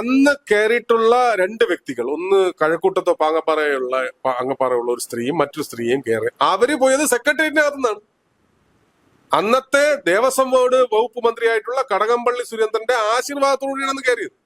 അന്ന് കയറിയിട്ടുള്ള രണ്ട് വ്യക്തികൾ ഒന്ന് കഴക്കൂട്ടത്തോ പാങ്ങപ്പാറയുള്ള പാങ്ങപ്പാറയുള്ള ഒരു സ്ത്രീയും മറ്റൊരു സ്ത്രീയും കയറി അവർ പോയത് സെക്രട്ടേറിയറ്റിനകത്തു നിന്നാണ് അന്നത്തെ ദേവസ്വം ബോർഡ് വകുപ്പ് മന്ത്രിയായിട്ടുള്ള കടകംപള്ളി സുരേന്ദ്രന്റെ ആശീർവാദത്തോടെയാണ് അന്ന് കയറിയത്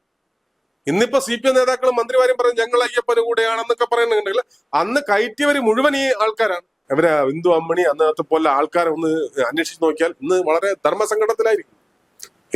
ഇന്നിപ്പോ സി പി എം നേതാക്കളും മന്ത്രിമാരും പറഞ്ഞു ഞങ്ങൾ അയ്യപ്പന് കൂടെയാണെന്നൊക്കെ പറയുന്നുണ്ടെങ്കിൽ അന്ന് കയറ്റിയവര് മുഴുവൻ ഈ ആൾക്കാരാണ്. ഇവരെ ബിന്ദു അമ്മണി അന്നത്തെ പോലെ ആൾക്കാരെ ഒന്ന് അന്വേഷിച്ച് നോക്കിയാൽ ഇന്ന് വളരെ ധർമ്മസങ്കടത്തിലായിരിക്കും.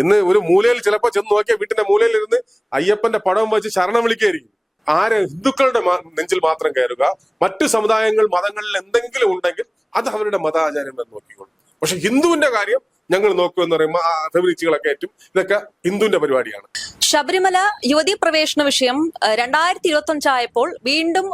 ഇന്ന് ഒരു മൂലയിൽ ചിലപ്പോ ചെന്ന് നോക്കിയാൽ വീട്ടിന്റെ മൂലയിൽ ഇരുന്ന് അയ്യപ്പന്റെ പടം വെച്ച് ശരണം വിളിക്കുകയായിരിക്കും. ആര്? ഹിന്ദുക്കളുടെ നെഞ്ചിൽ മാത്രം കയറുക. മറ്റു സമുദായങ്ങൾ മതങ്ങളിൽ എന്തെങ്കിലും ഉണ്ടെങ്കിൽ അത് അവരുടെ മതാചാരം എന്ന് നോക്കിക്കോളും. പക്ഷെ ഹിന്ദുവിന്റെ കാര്യം ഞങ്ങൾ നോക്കൂ നോക്കുമെന്ന് പറയുമ്പോൾ ആ ഫെമിനിസ്റ്റുകളൊക്കെ ഇതൊക്കെ ഹിന്ദുവിന്റെ പരിപാടിയാണ്. ശബരിമല യുവതി പ്രവേശന വിഷയം രണ്ടായിരത്തി ഇരുപത്തി അഞ്ചായപ്പോൾ വീണ്ടും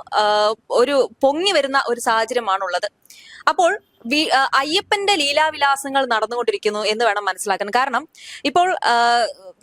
ഒരു പൊങ്ങി വരുന്ന ഒരു സാഹചര്യമാണുള്ളത്. അപ്പോൾ അയ്യപ്പന്റെ ലീലാവിലാസങ്ങൾ നടന്നുകൊണ്ടിരിക്കുന്നു എന്ന് വേണം മനസ്സിലാക്കാൻ. കാരണം ഇപ്പോൾ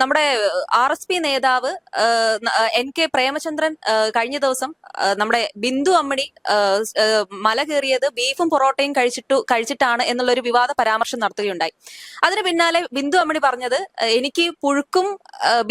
നമ്മുടെ ആർ എസ് പി നേതാവ് എൻ കെ പ്രേമചന്ദ്രൻ കഴിഞ്ഞ ദിവസം നമ്മുടെ ബിന്ദു അമ്മണി മല കയറിയത് ബീഫും പൊറോട്ടയും കഴിച്ചിട്ടു കഴിച്ചിട്ടാണ് എന്നുള്ള ഒരു വിവാദ പരാമർശം നടത്തുകയുണ്ടായി. അതിന് പിന്നാലെ ബിന്ദു അമ്മണി പറഞ്ഞത് എനിക്ക് പുഴുക്കും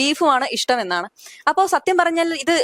ബീഫുമാണ് ഇഷ്ടം എന്നാണ് അപ്പോൾ സത്യം പറഞ്ഞാൽ ഇത്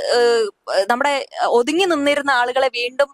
നമ്മുടെ ഒതുങ്ങി നിന്നിരുന്ന ആളുകളെ വീണ്ടും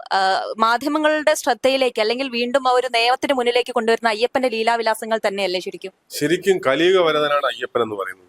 മാധ്യമങ്ങളുടെ ശ്രദ്ധയിലേക്ക് അല്ലെങ്കിൽ വീണ്ടും ആ ഒരു നിയമത്തിന് മുന്നിലേക്ക് കൊണ്ടുവരുന്ന അയ്യപ്പന്റെ ലീലാവിലാസങ്ങൾ തന്നെയല്ലേ ശരിക്കും? ശരിക്കും കലിയുഗ വരതനാണ് അയ്യപ്പൻ എന്ന് പറയുന്നത്.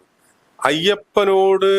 അയ്യപ്പനോട്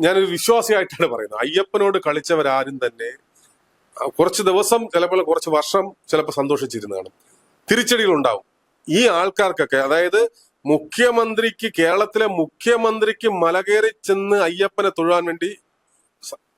ഞാനൊരു വിശ്വാസിയായിട്ടാണ് പറയുന്നത്. അയ്യപ്പനോട് കളിച്ചവരാരും തന്നെ കുറച്ച് ദിവസം ചിലപ്പോൾ കുറച്ച് വർഷം ചിലപ്പോൾ സന്തോഷിച്ചിരുന്നതാണ്. തിരിച്ചടികൾ ഉണ്ടാവും ഈ ആൾക്കാർക്കൊക്കെ അതായത് മുഖ്യമന്ത്രിക്ക് കേരളത്തിലെ മുഖ്യമന്ത്രിക്ക് മലകേറി ചെന്ന് അയ്യപ്പനെ തൊഴാൻ വേണ്ടി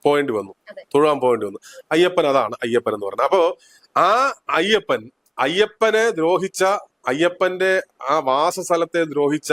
പോയിന്റ് വന്നു. തൊഴുവാൻ തൊഴാൻ പോയിന്റ് വന്നു. അയ്യപ്പൻ അതാണ് അയ്യപ്പൻ എന്ന് പറയുന്നത്. അപ്പോ ആ അയ്യപ്പൻ അയ്യപ്പനെ ദ്രോഹിച്ച അയ്യപ്പന്റെ ആ വാസസ്ഥലത്തെ ദ്രോഹിച്ച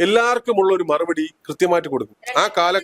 എല്ലാവർക്കും ഉള്ള ഒരു മറുപടി കൃത്യമായിട്ട് കൊടുക്കും. ആ കാല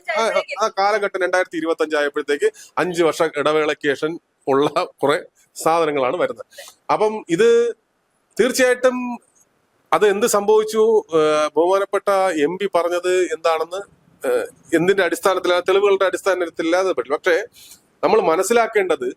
ആ- കാലഘട്ടം രണ്ടായിരത്തി ഇരുപത്തി അഞ്ചായപ്പോഴത്തേക്ക് അഞ്ച് വർഷ ഇടവേളയ്ക്ക് ശേഷം ഉള്ള കുറെ സാധനങ്ങളാണ് വരുന്നത്. അപ്പം ഇത് തീർച്ചയായിട്ടും അത് എന്ത് സംഭവിച്ചു? ബഹുമാനപ്പെട്ട എം പി പറഞ്ഞത് എന്താണെന്ന് എന്തിന്റെ അടിസ്ഥാനത്തിലാണ് തെളിവുകളുടെ അടിസ്ഥാനത്തിലല്ലാതെ പറ്റില്ല. പക്ഷേ നമ്മൾ മനസ്സിലാക്കേണ്ടത്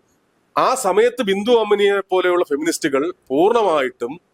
ആ സമയത്ത് ബിന്ദു അമ്മനിയെ പോലെയുള്ള ഫെമിനിസ്റ്റുകൾ പൂർണമായിട്ടും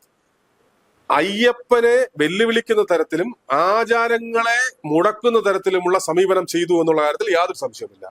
അയ്യപ്പനെ വെല്ലുവിളിക്കുന്ന തരത്തിലും ആചാരങ്ങളെ മുടക്കുന്ന തരത്തിലുമുള്ള സമീപനം ചെയ്തു എന്നുള്ള കാര്യത്തിൽ യാതൊരു സംശയമില്ല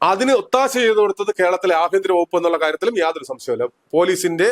അതിന് ഒത്താശ ചെയ്തു കൊടുത്തത് കേരളത്തിലെ ആഭ്യന്തര വകുപ്പ് എന്നുള്ള കാര്യത്തിലും യാതൊരു സംശയമില്ല പോലീസിന്റെ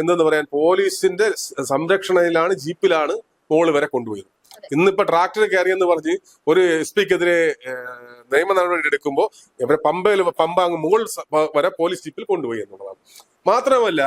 എന്തെന്ന് പറയാൻ പോലീസിന്റെ സംരക്ഷണയിലാണ് ജീപ്പിലാണ് മോൾ വരെ കൊണ്ടുപോയത്. ഇന്നിപ്പോ ട്രാക്ടർ കയറി എന്ന് പറഞ്ഞ് ഒരു എസ് പിക്കെതിരെ നിയമ നടപടി എടുക്കുമ്പോൾ ഇവരെ പമ്പയിൽ പമ്പ അങ്ങ് മുകൾ വരെ പോലീസ് ജീപ്പിൽ കൊണ്ടുപോയി എന്നുള്ളതാണ്. മാത്രമല്ല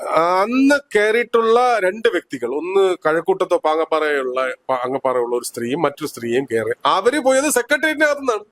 അന്ന് കയറിയിട്ടുള്ള രണ്ട് വ്യക്തികൾ ഒന്ന് കഴക്കൂട്ടത്തോ പാങ്ങപ്പാറയുള്ള പാങ്ങപ്പാറയുള്ള ഒരു സ്ത്രീയും മറ്റൊരു സ്ത്രീയും കയറി അവർ പോയത് സെക്രട്ടേറിയറ്റിനകത്തു നിന്നാണ്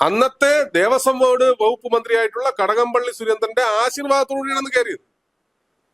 അന്നത്തെ ദേവസ്വം ബോർഡ് വകുപ്പ് മന്ത്രിയായിട്ടുള്ള കടകംപള്ളി സുരേന്ദ്രന്റെ ആശീർവാദത്തോടെയാണ് കയറിയത്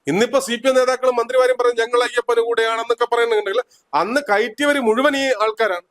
ഇന്നിപ്പോ സി പി എം നേതാക്കളും മന്ത്രിമാരും പറഞ്ഞു ഞങ്ങൾ അയ്യപ്പന് കൂടെയാണെന്നൊക്കെ പറയുന്നുണ്ടെങ്കിൽ അന്ന് കയറ്റിയവര് മുഴുവൻ ഈ ആൾക്കാരാണ്.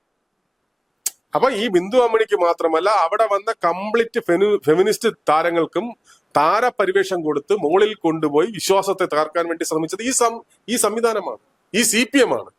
അപ്പൊ ഈ ബിന്ദു അമ്മണിക്ക് മാത്രമല്ല അവിടെ വന്ന കംപ്ലീറ്റ് ഫെമിനിസ്റ്റ് താരങ്ങൾക്കും താരപരിവേഷം കൊടുത്ത് മുകളിൽ കൊണ്ടുപോയി വിശ്വാസത്തെ തകർക്കാൻ വേണ്ടി ശ്രമിച്ചത് ഈ സം ഈ സംവിധാനമാണ് ഈ സി പി എം ആണ്.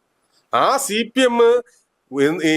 ആ സി പി എം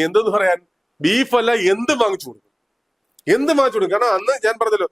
എന്തെന്ന് പറയാൻ ബീഫല്ല എന്ത് വാങ്ങിച്ചു കൊടുക്കും? എന്ത് വാങ്ങിച്ചു കൊടുക്കും? കാരണം അന്ന് ഞാൻ പറഞ്ഞല്ലോ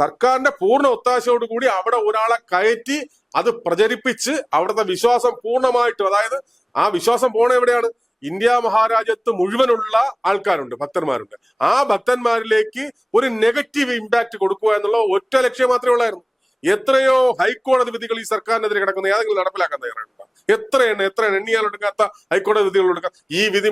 സർക്കാരിന്റെ പൂർണ ഒത്താശയോട് കൂടി അവിടെ ഒരാളെ കയറ്റി അത് പ്രചരിപ്പിച്ച് അവിടുത്തെ വിശ്വാസം പൂർണമായിട്ടും അതായത് ആ വിശ്വാസം പോണ എവിടെയാണ്? ഇന്ത്യ മഹാരാജ്യത്ത് മുഴുവനുള്ള ആൾക്കാരുണ്ട് ഭക്തന്മാരുണ്ട്. ആ ഭക്തന്മാരിലേക്ക് ഒരു നെഗറ്റീവ് ഇമ്പാക്ട് കൊടുക്കുക എന്നുള്ള ഒറ്റ ലക്ഷ്യം മാത്രമേ ഉള്ളായിരുന്നു. എത്രയോ ഹൈക്കോടതി വിധികൾ ഈ സർക്കാരിനെതിരെ കിടക്കുന്ന ഏതെങ്കിലും നടപ്പിലാക്കാൻ തയ്യാറുണ്ടോ എത്രയാണ് എത്രയാണ് എണ്ണിയാലെടുക്കാത്ത ഹൈക്കോടതി വിധികൾ എടുക്കാം? ഈ വിധി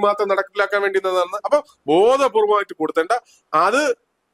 മാത്രം നടപ്പിലാക്കാൻ വേണ്ടി നിന്നതാണ് അപ്പൊ ബോധപൂർവമായിട്ട് കൊടുത്തേണ്ട അത്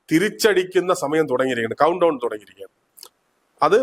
തിരിച്ചടിക്കുന്ന സമയം തുടങ്ങിയിരിക്കുന്നു കൗണ്ട് ഡൗൺ തുടങ്ങിയിരിക്കുകയാണ്. അത്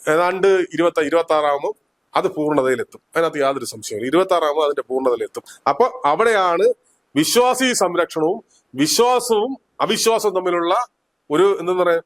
ഏതാണ്ട് ഇരുപത്തി ഇരുപത്തി ആറാകുമ്പോൾ അത് പൂർണതയിലെത്തും. അതിനകത്ത് യാതൊരു സംശയവും ഇരുപത്തി ആറാകുമ്പോൾ അതിന്റെ പൂർണതയിലെത്തും. അപ്പൊ അവിടെയാണ് വിശ്വാസി സംരക്ഷണവും വിശ്വാസവും അവിശ്വാസവും തമ്മിലുള്ള ഒരു എന്താ പറയാ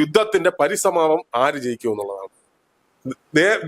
യുദ്ധത്തിന്റെ പരിസമാപം ആര് ജയിക്കും എന്നുള്ളതാണ്.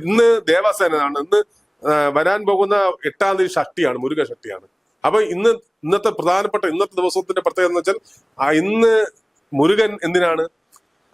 ഇന്ന് ദേവസേനയാണ് ഇന്ന് വരാൻ പോകുന്ന എട്ടാം തീയതി ഷഷ്ടിയാണ് മുരുക ഷഷ്ടിയാണ്. അപ്പൊ ഇന്ന് ഇന്നത്തെ പ്രധാനപ്പെട്ട ഇന്നത്തെ ദിവസത്തിന്റെ പ്രത്യേകത എന്ന് വെച്ചാൽ ഇന്ന് മുരുകൻ എന്തിനാണ്?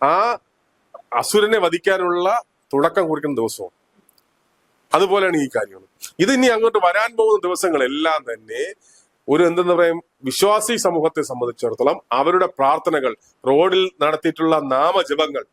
ആ അസുരനെ വധിക്കാനുള്ള തുടക്കം കുറിക്കുന്ന ദിവസമാണ്. അതുപോലെയാണ് ഈ കാര്യങ്ങൾ ഇത് ഇനി അങ്ങോട്ട് വരാൻ പോകുന്ന ദിവസങ്ങളെല്ലാം തന്നെ ഒരു എന്തെന്ന് പറയും വിശ്വാസി സമൂഹത്തെ സംബന്ധിച്ചിടത്തോളം അവരുടെ പ്രാർത്ഥനകൾ റോഡിൽ നടത്തിയിട്ടുള്ള നാമജപങ്ങൾ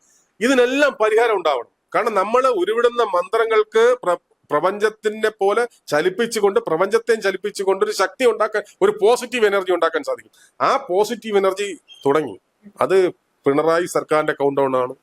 ഇതിനെല്ലാം പരിഹാരം ഉണ്ടാവണം. കാരണം നമ്മൾ ഉരുവിടുന്ന മന്ത്രങ്ങൾക്ക് പ്ര- പ്രപഞ്ചത്തിനെ പോലെ ചലിപ്പിച്ചുകൊണ്ട് പ്രപഞ്ചത്തെയും ചലിപ്പിച്ചുകൊണ്ട് ഒരു ശക്തി ഉണ്ടാക്കാൻ ഒരു പോസിറ്റീവ് എനർജി ഉണ്ടാക്കാൻ സാധിക്കും. ആ പോസിറ്റീവ് എനർജി തുടങ്ങി. അത് പിണറായി സർക്കാരിന്റെ കൗണ്ട് ആണ്.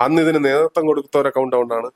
അന്ന് ഇതിന് നേതൃത്വം കൊടുത്തവരെ കൗണ്ട് ആണ്.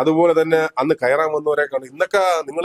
അതുപോലെ തന്നെ അന്ന് കയറാൻ വന്നവരെ കാണും ഇന്നൊക്കെ നിങ്ങൾ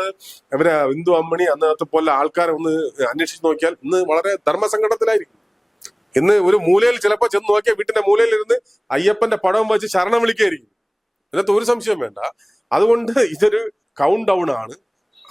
ഇവരെ ബിന്ദു അമ്മണി അന്നത്തെ പോലെ ആൾക്കാരെ ഒന്ന് അന്വേഷിച്ച് നോക്കിയാൽ ഇന്ന് വളരെ ധർമ്മസങ്കടത്തിലായിരിക്കും. ഇന്ന് ഒരു മൂലയിൽ ചിലപ്പോൾ ചെന്ന് നോക്കിയാൽ വീട്ടിന്റെ മൂലയിൽ ഇരുന്ന് അയ്യപ്പന്റെ പടം വെച്ച് ശരണം വിളിക്കായിരിക്കും ഇതിനകത്ത് ഒരു സംശയം വേണ്ട. അതുകൊണ്ട് ഇതൊരു കൗണ്ട് ഡൗൺ ആണ്.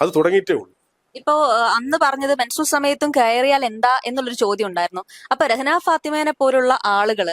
അത് തുടങ്ങിയിട്ടേ ഉള്ളൂ. ഇപ്പോ അന്ന് പറഞ്ഞത് മെൻസ്ട്രൽ സമയത്തും കയറിയാൽ എന്താ എന്നുള്ളൊരു ചോദ്യം ഉണ്ടായിരുന്നു അപ്പൊ രഹന ഫാത്തിമേനെ പോലുള്ള ആളുകൾ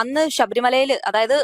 അന്ന് ശബരിമലയിൽ അതായത്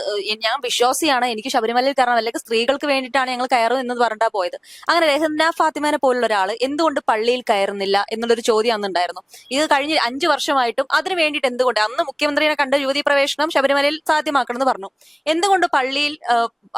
ഞാൻ വിശ്വാസിയാണ് എനിക്ക് ശബരിമലയിൽ കയറണം അല്ലെങ്കിൽ സ്ത്രീകൾക്ക് വേണ്ടിയിട്ടാണ് ഞങ്ങൾ കയറും എന്ന് പറഞ്ഞിട്ടാ പോയത്. അങ്ങനെ രഹന ഫാത്തിമേനെ പോലുള്ള ഒരാൾ എന്തുകൊണ്ട് പള്ളിയിൽ കയറുന്നില്ല എന്നുള്ളൊരു ചോദ്യം അന്ന് ഉണ്ടായിരുന്നു. ഇത് കഴിഞ്ഞ അഞ്ചു വർഷമായിട്ടും അതിന് വേണ്ടിയിട്ട് എന്തുകൊണ്ട്? അന്ന് മുഖ്യമന്ത്രിയെ കണ്ട യുവതി പ്രവേശനം ശബരിമലയിൽ സാധ്യമാക്കണം എന്ന് പറഞ്ഞു. എന്തുകൊണ്ട് പള്ളിയിൽ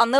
അന്ന്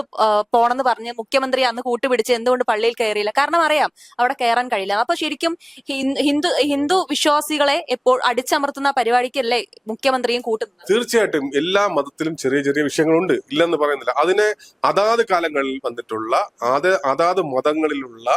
പോണെന്ന് പറഞ്ഞ് മുഖ്യമന്ത്രി അന്ന് കൂട്ടുപിടിച്ച് എന്തുകൊണ്ട് പള്ളിയിൽ കയറിയില്ല? കാരണം അറിയാം അവിടെ കയറാൻ കഴിയില്ല. അപ്പൊ ശരിക്കും ഹിന്ദു ഹിന്ദു ഹിന്ദു വിശ്വാസികളെ എപ്പോൾ അടിച്ചമർത്തുന്ന പരിപാടിക്കല്ലേ മുഖ്യമന്ത്രിയും കൂട്ടുന്നത്? തീർച്ചയായിട്ടും എല്ലാ മതത്തിലും ചെറിയ ചെറിയ വിഷയങ്ങളുണ്ട്. ഇല്ലെന്ന് പറയുന്നില്ല. അതിനെ അതാത് കാലങ്ങളിൽ വന്നിട്ടുള്ള അത് അതാത് മതങ്ങളിലുള്ള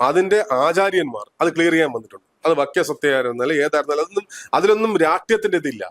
അതിന്റെ ആചാര്യന്മാർ അത് ക്ലിയർ ചെയ്യാൻ വന്നിട്ടുണ്ട്. അത് വക്യസത്യമായിരുന്നാലും ഏതായിരുന്നാലും അതൊന്നും അതിലൊന്നും രാഷ്ട്രീയത്തിന്റെ ഇതില്ല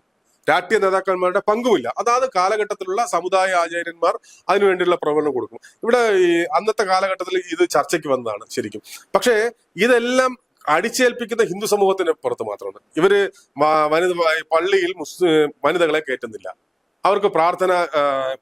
രാഷ്ട്രീയ നേതാക്കന്മാരുടെ പങ്കുമില്ല. അതാത് കാലഘട്ടത്തിലുള്ള സമുദായ ആചാര്യന്മാർ അതിനുവേണ്ടിയുള്ള പ്രകടനം കൊടുക്കും. ഇവിടെ ഈ അന്നത്തെ കാലഘട്ടത്തിൽ ഇത് ചർച്ചയ്ക്ക് വന്നതാണ് ശരിക്കും. പക്ഷേ ഇതെല്ലാം അടിച്ചേൽപ്പിക്കുന്ന ഹിന്ദു സമൂഹത്തിന് പുറത്ത് മാത്രമാണ്. ഇവർ വനിത പള്ളിയിൽ മുസ്ലിം വനിതകളെ കയറ്റുന്നില്ല. അവർക്ക് പ്രാർത്ഥന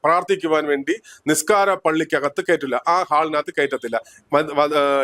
പ്രാർത്ഥിക്കുവാൻ വേണ്ടി നിസ്കാര പള്ളിക്കകത്ത് കയറ്റില്ല. ആ ഹാളിനകത്ത് കയറ്റത്തില്ല.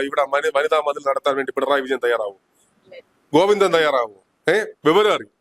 ഇവിടെ വനിതാ മതിൽ നടത്താൻ വേണ്ടി പിണറായി വിജയൻ തയ്യാറാവും. ഗോവിന്ദൻ തയ്യാറാവും. ഏഹ് വിവരം അറിയും.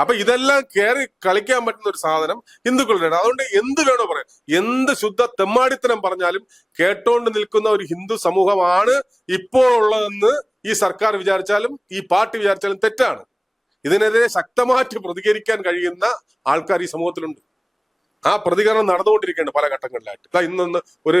അപ്പൊ ഇതെല്ലാം കയറി കളിക്കാൻ പറ്റുന്ന ഒരു സാധനം ഹിന്ദുക്കളുടെ അതുകൊണ്ട് എന്ത് വേണോ പറയാം. എന്ത് ശുദ്ധ തെമ്മാടിത്തരം പറഞ്ഞാലും കേട്ടോണ്ട് നിൽക്കുന്ന ഒരു ഹിന്ദു സമൂഹമാണ് ഇപ്പോൾ ഉള്ളതെന്ന് ഈ സർക്കാർ വിചാരിച്ചാലും ഈ പാർട്ടി വിചാരിച്ചാലും തെറ്റാണ്. ഇതിനെതിരെ ശക്തമായിട്ട് പ്രതികരിക്കാൻ കഴിയുന്ന ആൾക്കാർ ഈ സമൂഹത്തിലുണ്ട്. ആ പ്രതികരണം നടന്നുകൊണ്ടിരിക്കുകയാണ് പല ഘട്ടങ്ങളിലായിട്ട്. ഇന്നൊന്ന് ഒരു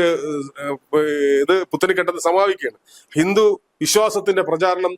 ഇത് പുത്തനിക്കെട്ടെന്ന് സമാപിക്കുകയാണ്. ഹിന്ദു വിശ്വാസത്തിന്റെ പ്രചാരണം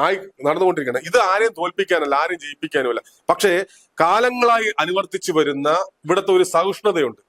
ആയി നടന്നുകൊണ്ടിരിക്കണം ഇത് ആരെയും തോൽപ്പിക്കാനല്ല ആരെയും ജയിപ്പിക്കാനുമല്ല. പക്ഷേ കാലങ്ങളായി അനുവർത്തിച്ചു വരുന്ന ഇവിടുത്തെ ഒരു സഹിഷ്ണുതയുണ്ട്.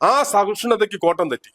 ആ സഹിഷ്ണുതയ്ക്ക് കോട്ടം തെറ്റി.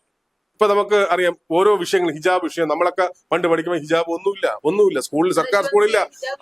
ഇപ്പൊ നമുക്ക് അറിയാം ഓരോ വിഷയങ്ങൾ ഹിജാബ് വിഷയം നമ്മളൊക്കെ പണ്ട് പഠിക്കുമ്പോൾ ഹിജാബ് ഒന്നുമില്ല ഒന്നുമില്ല. സ്കൂളിൽ സർക്കാർ സ്കൂളില്ല.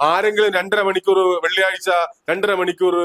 ആരെങ്കിലും രണ്ടര മണിക്കൂർ വെള്ളിയാഴ്ച രണ്ടര മണിക്കൂർ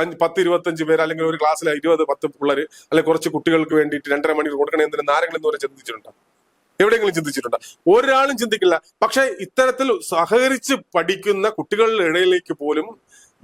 അഞ്ച് പത്ത് ഇരുപത്തഞ്ച് പേര് അല്ലെങ്കിൽ ഒരു ക്ലാസ്സിലെ ഇരുപത് പത്ത് പിള്ളേർ അല്ലെങ്കിൽ കുറച്ച് കുട്ടികൾക്ക് വേണ്ടിയിട്ട് രണ്ടര മണിക്കൂർ കൊടുക്കണേ ആരെങ്കിലും ഇതുവരെ ചിന്തിച്ചിട്ടുണ്ടോ? എവിടെയെങ്കിലും ചിന്തിച്ചിട്ടുണ്ട്? ഒരാളും ചിന്തിക്കില്ല. പക്ഷെ ഇത്തരത്തിൽ സഹകരിച്ച് പഠിക്കുന്ന കുട്ടികളുടെ ഇടയിലേക്ക് പോലും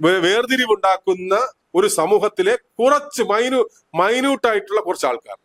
വേർതിരിവുണ്ടാക്കുന്ന ഒരു സമൂഹത്തിലെ കുറച്ച് മൈനൂ മൈന്യൂട്ടായിട്ടുള്ള കുറച്ച് ആൾക്കാർ.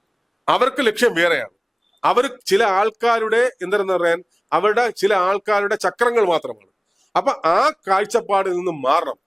അവർക്ക് ലക്ഷ്യം വേറെയാണ്. അവർ ചില ആൾക്കാരുടെ എന്താണെന്ന് പറയാൻ അവരുടെ ചില ആൾക്കാരുടെ ചക്രങ്ങൾ മാത്രമാണ്. അപ്പൊ ആ കാഴ്ചപ്പാടിൽ നിന്ന് മാറണം.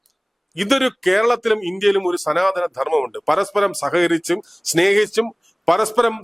ഇതൊരു കേരളത്തിലും ഇന്ത്യയിലും ഒരു സനാതന ധർമ്മമുണ്ട് പരസ്പരം സഹകരിച്ചും സ്നേഹിച്ചും പരസ്പരം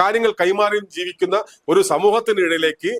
കാര്യങ്ങൾ കൈമാറിയും ജീവിക്കുന്ന ഒരു സമൂഹത്തിനിടയിലേക്ക്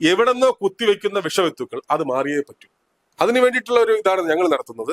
എവിടെന്നോ കുത്തിവെക്കുന്ന വിഷവത്തുക്കൾ അത് മാറിയേ പറ്റൂ. അതിനു വേണ്ടിയിട്ടുള്ള ഒരു ഇതാണ് ഞങ്ങൾ നടത്തുന്നത്.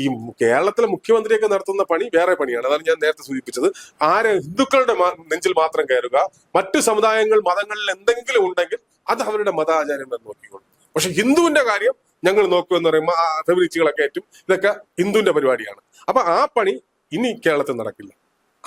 ഈ കേരളത്തിലെ മുഖ്യമന്ത്രിയൊക്കെ നടത്തുന്ന പണി വേറെ പണിയാണ്. അതാണ് ഞാൻ നേരത്തെ സൂചിപ്പിച്ചത്. ആരെ ഹിന്ദുക്കളുടെ നെഞ്ചിൽ മാത്രം കയറുക മറ്റു സമുദായങ്ങൾ മതങ്ങളിൽ എന്തെങ്കിലും ഉണ്ടെങ്കിൽ അത് അവരുടെ മതാചാര്യന്മാർ നോക്കിക്കോളും. പക്ഷെ ഹിന്ദുവിന്റെ കാര്യം ഞങ്ങൾ നോക്കുക എന്ന് പറയുമ്പോൾ ഫെമിനിസ്റ്റുകളൊക്കെ ഏറ്റും ഇതൊക്കെ ഹിന്ദുവിന്റെ പരിപാടിയാണ്. അപ്പൊ ആ പണി ഇനി കേരളത്തിൽ നടക്കില്ല.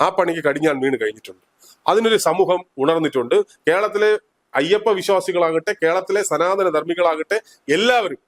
ആ പണിക്ക് കടിഞ്ഞാൻ വീണ് കഴിഞ്ഞിട്ടുണ്ട്. അതിനൊരു സമൂഹം ഉണർന്നിട്ടുണ്ട്. കേരളത്തിലെ അയ്യപ്പ വിശ്വാസികളാകട്ടെ കേരളത്തിലെ സനാതന ധർമ്മികളാകട്ടെ എല്ലാവരും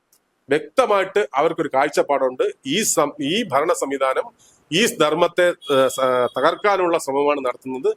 വ്യക്തമായിട്ട് അവർക്കൊരു കാഴ്ചപ്പാടുണ്ട്. ഈ ഈ ഭരണ സംവിധാനം ഈ ധർമ്മത്തെ തകർക്കാനുള്ള ശ്രമമാണ് നടത്തുന്നത്.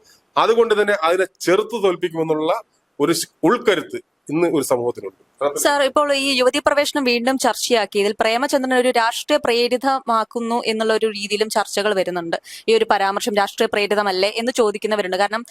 അതുകൊണ്ട് തന്നെ അതിനെ ചെറുത്തു തോൽപ്പിക്കുമെന്നുള്ള ഒരു ഉൾക്കരുത്ത് ഇന്ന് ഒരു സമൂഹത്തിനുണ്ട്. സാർ ഇപ്പോൾ ഈ യുവതി പ്രവേശനം വീണ്ടും ചർച്ചയാക്കി. ഇതിൽ പ്രേമചന്ദ്രൻ ഒരു രാഷ്ട്രീയ പ്രേരിതമാക്കുന്നു എന്നുള്ള ഒരു രീതിയിലും ചർച്ചകൾ വരുന്നുണ്ട്. ഈ ഒരു പരാമർശം രാഷ്ട്രീയ പ്രേരിതമല്ലേ എന്ന് ചോദിക്കുന്നവരുണ്ട്. കാരണം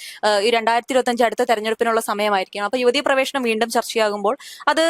ഈ രണ്ടായിരത്തി ഇരുപത്തി അഞ്ച് അടുത്ത തെരഞ്ഞെടുപ്പിനുള്ള സമയമായിരിക്കും അപ്പൊ യുവതി പ്രവേശനം വീണ്ടും ചർച്ചയാകുമ്പോൾ അത്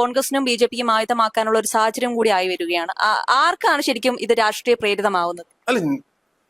കോൺഗ്രസിനും ബി ജെ പിയും ആയുധമാക്കാനുള്ള ഒരു സാഹചര്യം കൂടി ആയി വരികയാണ്. ആർക്കാണ് ശരിക്കും ഇത് രാഷ്ട്രീയ പ്രേരിതമാവുന്നത്? അല്ല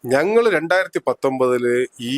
ഞങ്ങൾ രണ്ടായിരത്തി പത്തൊമ്പതിൽ ഈ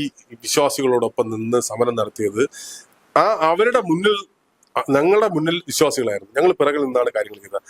വിശ്വാസികളോടൊപ്പം നിന്ന് സമരം നടത്തിയത് ആ അവരുടെ മുന്നിൽ ഞങ്ങളുടെ മുന്നിൽ വിശ്വാസികളായിരുന്നു. ഞങ്ങൾ പിറകിൽ നിന്നാണ് കാര്യങ്ങൾ ചെയ്തത്.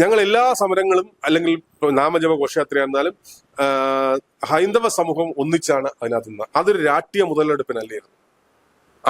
ഞങ്ങൾ എല്ലാ സമരങ്ങളും അല്ലെങ്കിൽ നാമജപ ഘോഷയാത്രയായിരുന്നാലും ഹൈന്ദവ സമൂഹം ഒന്നിച്ചാണ് അതിനകത്ത് നിന്ന്. അതൊരു രാഷ്ട്രീയ മുതലെടുപ്പിനല്ലായിരുന്നു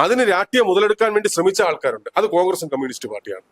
അതിന് രാഷ്ട്രീയ മുതലെടുക്കാൻ വേണ്ടി ശ്രമിച്ച ആൾക്കാരുണ്ട്. അത് കോൺഗ്രസും കമ്മ്യൂണിസ്റ്റ് പാർട്ടിയാണ്.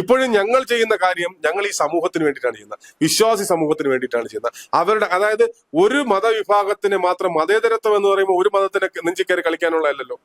ഇപ്പോഴും ഞങ്ങൾ ചെയ്യുന്ന കാര്യം ഞങ്ങൾ ഈ സമൂഹത്തിന് വേണ്ടിയിട്ടാണ് ചെയ്യുന്നത്. വിശ്വാസി സമൂഹത്തിന് വേണ്ടിയിട്ടാണ് ചെയ്യുന്നത്. അവരുടെ അതായത് ഒരു മതവിഭാഗത്തിന് മാത്രം മതേതരത്വം എന്ന് പറയുമ്പോൾ ഒരു മതത്തിന് നെഞ്ചിക്കയറി കളിക്കാനുള്ള അല്ലല്ലോ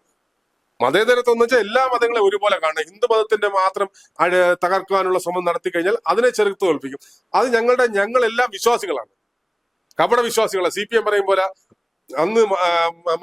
മതേതരത്വം എന്ന് വെച്ചാൽ എല്ലാ മതങ്ങളെ ഒരുപോലെ കാണുക ഹിന്ദു മതത്തിന്റെ മാത്രം തകർക്കുവാനുള്ള ശ്രമം നടത്തി കഴിഞ്ഞാൽ അതിനെ ചെറുത്ത് തോൽപ്പിക്കും. അത് ഞങ്ങളുടെ ഞങ്ങളെല്ലാം വിശ്വാസികളാണ്. കപട വിശ്വാസികളാണ്. സി പി എം പറയും പോലെ അന്ന്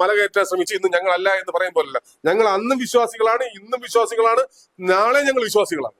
മല കയറ്റാൻ ശ്രമിച്ചു ഇന്ന് ഞങ്ങളല്ല എന്ന് പറയും പോലല്ല. ഞങ്ങൾ അന്നും വിശ്വാസികളാണ് ഇന്നും വിശ്വാസികളാണ് നാളെ ഞങ്ങൾ വിശ്വാസികളാണ്.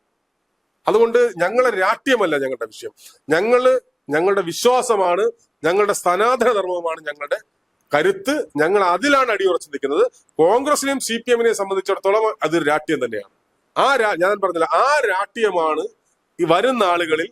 അതുകൊണ്ട് ഞങ്ങളെ രാഷ്ട്രീയമല്ല ഞങ്ങളുടെ വിഷയം. ഞങ്ങൾ ഞങ്ങളുടെ വിശ്വാസമാണ് ഞങ്ങളുടെ സനാതന ധർമ്മമാണ് ഞങ്ങളുടെ കരുത്ത് ഞങ്ങൾ അതിലാണ് അടിയുറച്ചു നിൽക്കുന്നത്. കോൺഗ്രസിനെയും സി പി എമ്മിനെയും സംബന്ധിച്ചിടത്തോളം അത് രാഷ്ട്രീയം തന്നെയാണ്. ആ ഞാൻ പറഞ്ഞില്ല ആ രാഷ്ട്രീയമാണ് ഈ വരും നാളുകളിൽ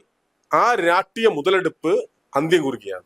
ആ രാഷ്ട്രീയ മുതലെടുപ്പ് അന്ത്യം കുറിക്കുകയാണ്.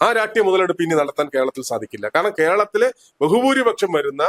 ആ രാഷ്ട്രീയ മുതലെടുപ്പ് ഇനി നടത്താൻ കേരളത്തിൽ സാധിക്കില്ല. കാരണം കേരളത്തിലെ ബഹുഭൂരിപക്ഷം വരുന്ന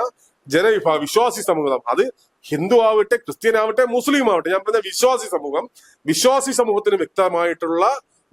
ജനവിഭാഗം വിശ്വാസി സമൂഹം അത് ഹിന്ദു ആവട്ടെ ക്രിസ്ത്യൻ ആവട്ടെ മുസ്ലിം ആവട്ടെ ഞാൻ പറഞ്ഞ വിശ്വാസി സമൂഹം വിശ്വാസി സമൂഹത്തിന് വ്യക്തമായിട്ടുള്ള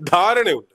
ധാരണയുണ്ട്.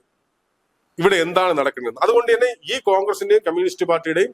ഇവിടെ എന്താണ് നടക്കുന്നത് അതുകൊണ്ട് തന്നെ ഈ കോൺഗ്രസിന്റെയും കമ്മ്യൂണിസ്റ്റ് പാർട്ടിയുടെയും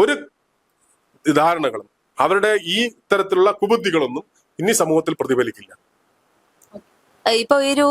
ഒരു ധാരണകളും അവരുടെ ഈ തരത്തിലുള്ള കുബുദ്ധികളൊന്നും ഇനി സമൂഹത്തിൽ പ്രതിഫലിക്കില്ല. ഇപ്പൊ ഈ ഒരു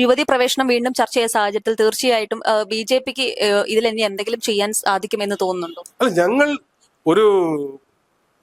യുവതി പ്രവേശനം വീണ്ടും ചർച്ച ചെയ്ത സാഹചര്യത്തിൽ തീർച്ചയായിട്ടും ബി ജെ പിക്ക് ഇതിൽ ഇനി എന്തെങ്കിലും ചെയ്യാൻ സാധിക്കുമെന്ന് തോന്നുന്നുണ്ടോ? അല്ല ഞങ്ങൾ ഒരു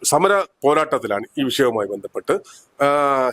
സമര പോരാട്ടത്തിലാണ് ഈ വിഷയവുമായി ബന്ധപ്പെട്ട്.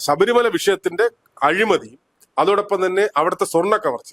ശബരിമല വിഷയത്തിന്റെ അഴിമതിയും അതോടൊപ്പം തന്നെ അവിടുത്തെ സ്വർണ കവർച്ച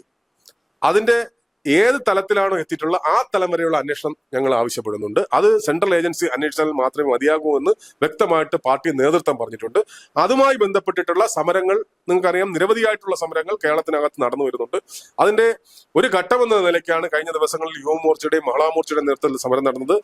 അതിന്റെ ഏത് തലത്തിലാണോ എത്തിയിട്ടുള്ള ആ തലം വരെയുള്ള അന്വേഷണം ഞങ്ങൾ ആവശ്യപ്പെടുന്നുണ്ട്. അത് സെൻട്രൽ ഏജൻസി അന്വേഷിച്ചാൽ മാത്രമേ മതിയാകൂ എന്ന് വ്യക്തമായിട്ട് പാർട്ടി നേതൃത്വം പറഞ്ഞിട്ടുണ്ട്. അതുമായി ബന്ധപ്പെട്ടിട്ടുള്ള സമരങ്ങൾ നിങ്ങൾക്കറിയാം നിരവധിയായിട്ടുള്ള സമരങ്ങൾ കേരളത്തിനകത്ത് നടന്നു വരുന്നുണ്ട്. അതിന്റെ ഒരു ഘട്ടം എന്ന നിലയ്ക്കാണ് കഴിഞ്ഞ ദിവസങ്ങളിൽ യുവമോർച്ചയുടെയും മഹളാമോർച്ചയുടെയും നേതൃത്വത്തിൽ സമരം നടന്നത്.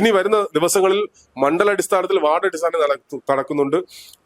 ഇനി വരുന്ന ദിവസങ്ങളിൽ മണ്ഡലാടിസ്ഥാനത്തിൽ വാർഡ് അടിസ്ഥാനത്തിൽ നടക്കുന്നുണ്ട്.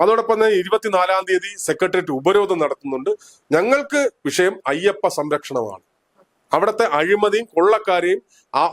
അതോടൊപ്പം തന്നെ ഇരുപത്തിനാലാം തീയതി സെക്രട്ടേറിയറ്റ് ഉപരോധം നടത്തുന്നുണ്ട്. ഞങ്ങൾക്ക് വിഷയം അയ്യപ്പ സംരക്ഷണമാണ്. അവിടുത്തെ അഴിമതിയും കൊള്ളക്കാരെയും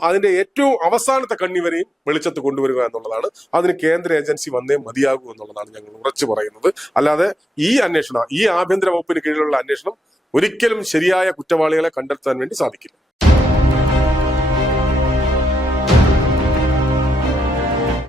അതിന്റെ ഏറ്റവും അവസാനത്തെ കണ്ണിവരെയും വെളിച്ചത്ത് കൊണ്ടുവരിക എന്നുള്ളതാണ്. അതിന് കേന്ദ്ര ഏജൻസി വന്നേ മതിയാകൂ എന്നുള്ളതാണ് ഞങ്ങൾ ഉറച്ചു പറയുന്നത്. അല്ലാതെ ഈ അന്വേഷണം ഈ ആഭ്യന്തര വകുപ്പിന് കീഴിലുള്ള അന്വേഷണം ഒരിക്കലും ശരിയായ കുറ്റവാളികളെ കണ്ടെത്താൻ വേണ്ടി സാധിക്കില്ല.